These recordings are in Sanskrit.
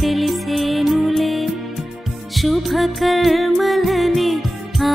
తెలిసేనులే नूले ఆ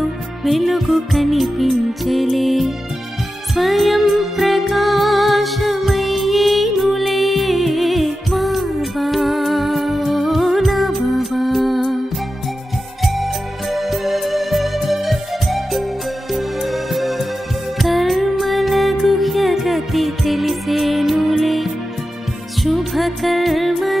कर मन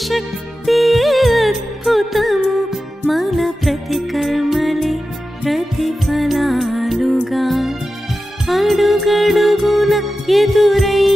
శక్తి అద్భుతము మన ప్రతి కర్మలే ప్రతిఫలాలుగా. అడుగడుగున ఎదురై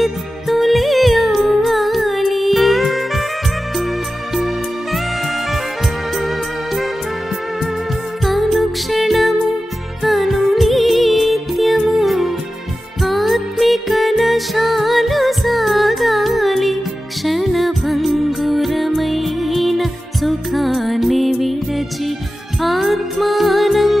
मानन्दमित्पन्दाली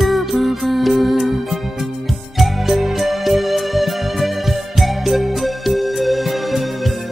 न भव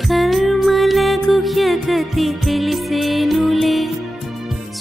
कर्मल गुह्यगति तिलिसेनुले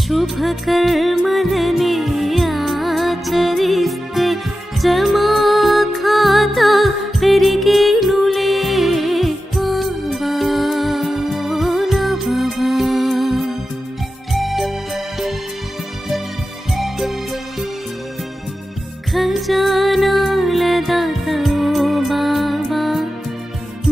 शुभ कर्मलने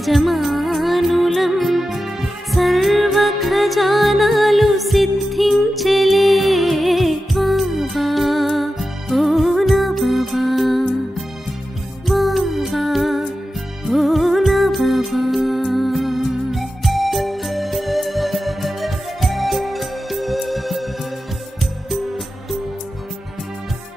怎么？